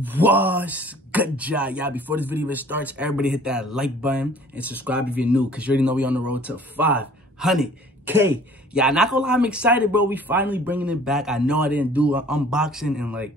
What's good, job, y'all? Before this video starts, everybody hit that like button and subscribe if you're new, because you already know we on the road to 500K. Yeah, not gonna lie, I'm excited, bro. We finally bringing it back. I know I didn't do an unboxing in, like,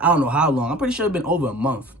I don't know how long. I'm pretty sure it's been over a month.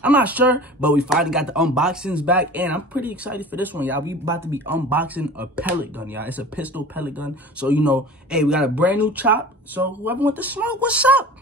I'm not sure, but we finally got the unboxings back, and I'm pretty excited for this one, y'all. We about to be unboxing a pellet gun, y'all. It's a pistol pellet gun. So, you know, hey, we got a brand new chop. So, whoever want to smoke, what's up?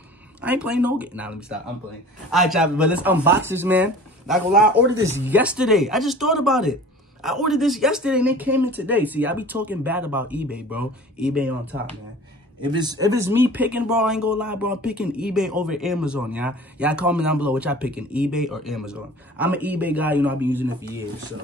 I ain't playing no game. Nah, let me stop. I'm playing. All right, y'all, but let's unbox this, man. Not gonna lie, I ordered this yesterday. I just thought about it. I ordered this yesterday, and it came in today. See, I be talking bad about eBay, bro. eBay on top, man. If it's if it's me picking, bro, I ain't gonna lie, bro. I'm picking eBay over Amazon, yeah. Y'all comment down below which I picking, eBay or Amazon. I'm an eBay guy, you know. I've been using it for years, so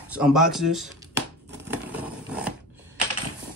let's unbox this.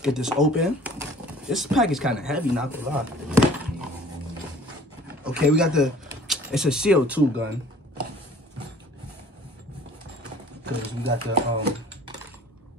Get this open. This package kind of heavy, not gonna lie. Okay, we got the. It's a CO2 gun. Cause we got the um.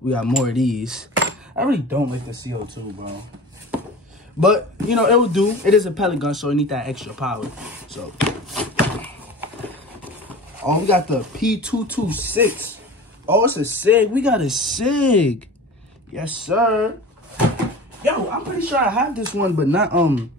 We got more of these. I really don't like the CO2, bro. But, you know, it will do. It is a pellet gun, so it need that extra power. So. Oh, we got the P226. Oh, it's a SIG. We got a SIG. Yes, sir. Yo, I'm pretty sure I have this one, but not, um,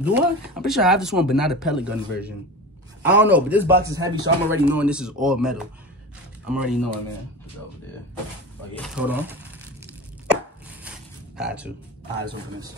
do I? I'm pretty sure I have this one, but not a pellet gun version. I don't know, but this box is heavy, so I'm already knowing this is all metal. I'm already knowing, man. Put over there. Oh, okay, hold on. Had to. Eyes open this.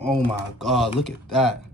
Oh my God, look at that.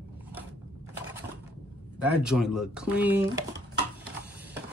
That joint look clean.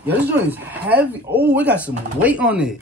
Yo, this joint is heavy. Oh, we got some weight on it.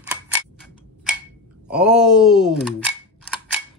Oh.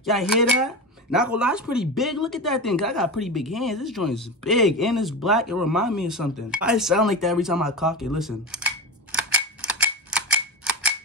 Y'all hear that? Not gonna lie, it's pretty big. Look at that thing. I got pretty big hands. This joint is big and it's black. It remind me of something. I sound like that every time I cock it. Listen.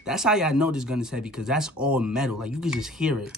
That's how y'all know this gun is heavy because that's all metal. Like, you can just hear it.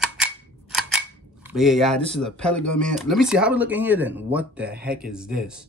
But yeah, yeah, this is a pellet gun, man. Let me see how we look in here then. What the heck is this?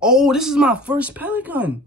Oh, this is my first pellet gun.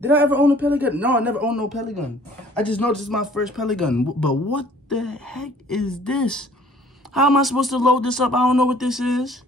Did I ever own a gun? No, I never owned no gun. I just know this is my first gun. But what the heck is this? How am I supposed to load this up? I don't know what this is.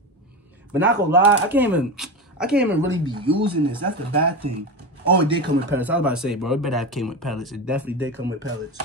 But not gonna lie, I can't even, I can't even really be using this. That's the bad thing. Oh, it did come with pellets. I was about to say, bro, it better have came with pellets. It definitely did come with pellets.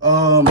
Um,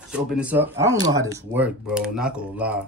let's open this up. I don't know how this works, bro. Not gonna lie.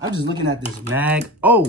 I'm just looking at this mag. Oh,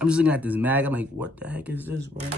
I'm just looking at this mag. I'm like, what the heck is this, bro?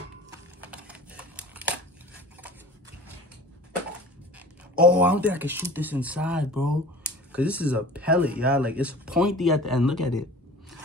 Oh, I don't think I can shoot this inside, bro. Because this is a pellet, y'all. Like, it's pointy at the end. Look at it.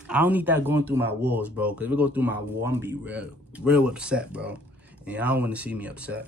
I don't need that going through my walls, bro. Because if it go through my wall, I'm be real, real upset, bro. And I don't want to see me upset.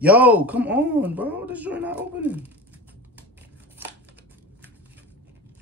Yo, come on, bro. This joint not opening.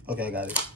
Okay, I got it.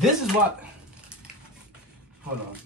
This is what... Hold on.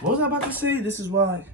What was I about to say? This is why...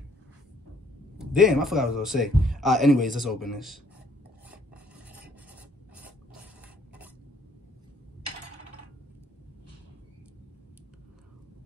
Damn, I forgot what I was going to say. Uh, anyways, let's open this.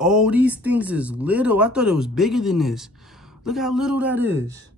Oh, these things is little. I thought it was bigger than this. Look how little that is.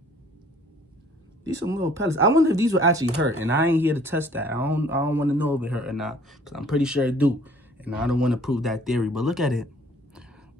These some little pellets. I wonder if these will actually hurt. And I ain't here to test that. I don't I don't want to know if it hurt or not. Because I'm pretty sure it do. And I don't want to prove that theory. But look at it.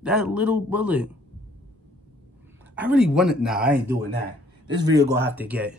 That little bullet. I really want it. Nah, I ain't doing that. This video gonna have to get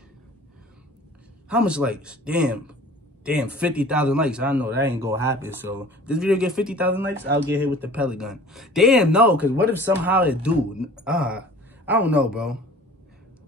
how much likes? Damn. Damn, 50,000 likes. I know that ain't gonna happen. So, this video get 50,000 likes, I'll get hit with the pellet gun. Damn, no, because what if somehow it do? Uh, I don't know, bro.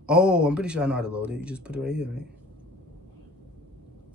Oh, I'm pretty sure I know how to load it. You just put it right here, right?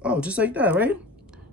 Oh, just like that, right?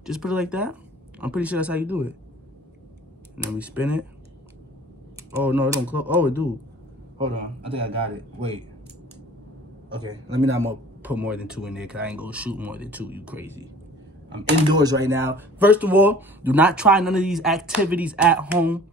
Just put it like that. I'm pretty sure that's how you do it. And then we spin it. Oh, no, it don't close. Oh, it do. Hold on. I think I got it. Wait. Okay, let me not put more than two in there because I ain't going to shoot more than two. You crazy. I'm indoors right now. First of all, do not try none of these activities at home.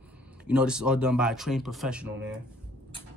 You know, this is all done by a trained professional, man.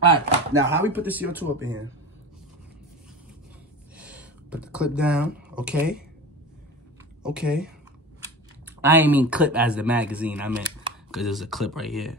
All right, now how we put the CO2 up in here? Put the clip down, okay. Okay. I ain't mean clip as the magazine. I meant because there's a clip right here.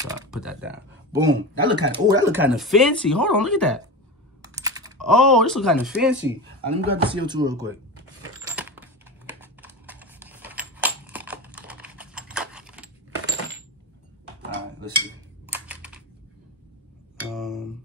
So I put that down. Boom. That look kind of, oh, that look kind of fancy. Hold on, look at that. Oh, this look kind of fancy. Right, let me grab the CO2 real quick. All right, let's see. Um.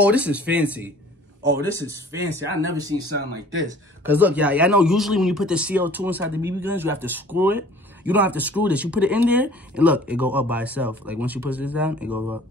Oh, this is fancy. Oh, this is fancy. I never seen something like this. Cause look, yeah, I know usually when you put the CO2 inside the BB guns, you have to screw it. You don't have to screw this. You put it in there, and look, it go up by itself. Like once you push this down, it goes up.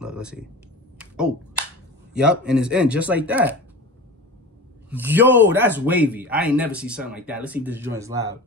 Look, let's see. Oh, yep, and it's in just like that. Yo, that's wavy. I ain't never see something like that. Let's see if this joint's loud.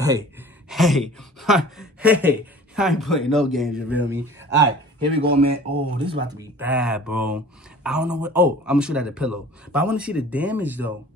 Hey, hey, hey, I ain't playing no games, you feel me? All right, here we go, man. Oh, this is about to be bad, bro. I don't know what, oh, I'm gonna shoot at the pillow. But I wanna see the damage, though.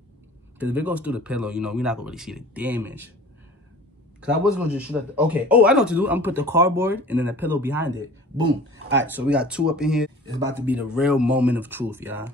Because if it goes through the pillow, you know, we're not gonna really see the damage. Because I was gonna just shoot at the, okay. Oh, I know what to do. I'm gonna put the cardboard and then the pillow behind it. Boom. All right, so we got two up in here. It's about to be the real moment of truth, y'all.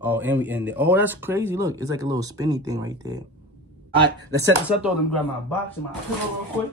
Oh, and we end it. Oh, that's crazy. Look, it's like a little spinny thing right there. All right, let's set this up though. Let me grab my box and my pillow real quick.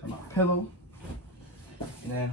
Got my pillow. And then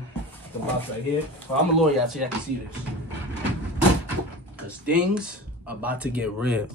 the box right here. Well, I'm a lawyer, so I can see this. Because things about to get real.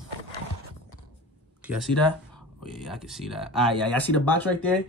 Can y'all see that? Oh, yeah, I can see that. All right, yeah, y'all see the box right there?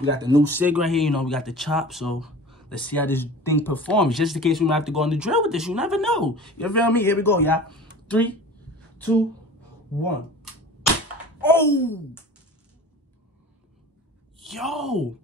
We got the new SIG right here. You know, we got the chop. So let's see how this thing performs. Just in case we might have to go on the drill with this. You never know. You feel me? Here we go, y'all. Three, two, one. Oh! Yo!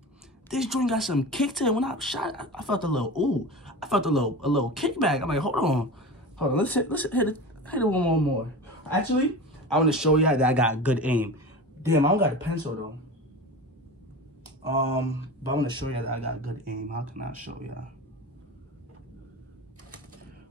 This joint got some kick to it. When I shot, I, felt a little, ooh. I felt a little a little kickback. I'm like, hold on. Hold on. Let's hit, let's hit it, hit it one more more. Actually, I want to show you that I got good aim. Damn, I don't got a pencil, though. Um, but I want to show you that I got good aim. How can I show y'all?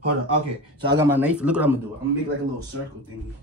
Hold on. Okay, so I got my knife. Look what I'm to do. I'm to make like a little circle thingy.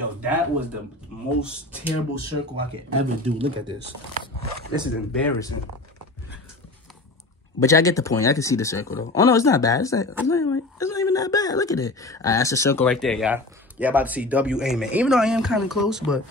Yo, that was the most terrible circle I could ever do. Look at this. This is embarrassing. But y'all get the point. I can see the circle though. Oh no, it's not bad. It's not, it's not, it's not even that bad. Look at it. Right, that's the circle right there, y'all. Yeah, about to see W aiming. Even though I am kind of close, but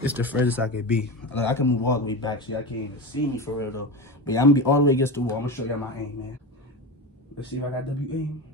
it's the furthest I could be. Like, I can move all the way back so y'all can't even see me for real though. But yeah, I'm gonna be all the way against the wall. I'm gonna show y'all my aim, man. Let's see if I got W aim.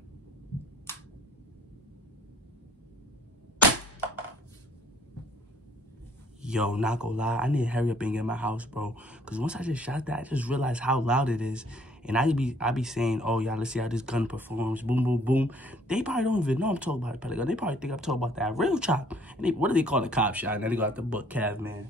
Yo, not gonna lie, I need to hurry up and get my house, bro. Cause once I just shot that, I just realized how loud it is. And I be I be saying, oh yeah, let's see how this gun performs. Boom, boom, boom. They probably don't even know I'm talking about a pellet gun. They probably think I'm talking about that real chop. And they, what do they call the cop shot? And then they got the book Cav, man.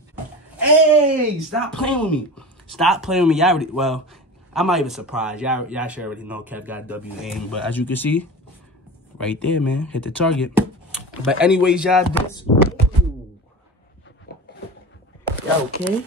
Hey, stop playing with me. Stop playing with me. Y'all already, well, I'm not even surprised. Y'all, y'all should already know Kev got W aim. But as you can see, right there, man, hit the target. But anyways, y'all, this Y'all okay?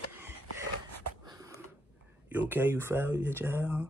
You okay? You fell? You hit your head, huh?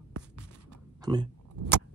Come here.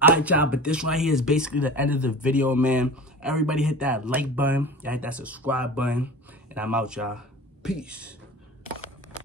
Alright, y'all, but this right here is basically the end of the video, man. Everybody hit that like button. Y'all hit that subscribe button. And I'm out, y'all. Peace.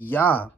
Y'all,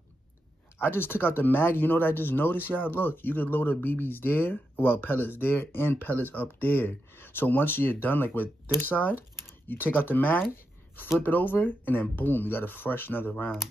I just took out the mag. You know what I just noticed, y'all? Look, you can load the BBs there. Well, pellets there and pellets up there. So once you're done, like with this side, you take out the mag flip it over, and then boom, you got a fresh another round.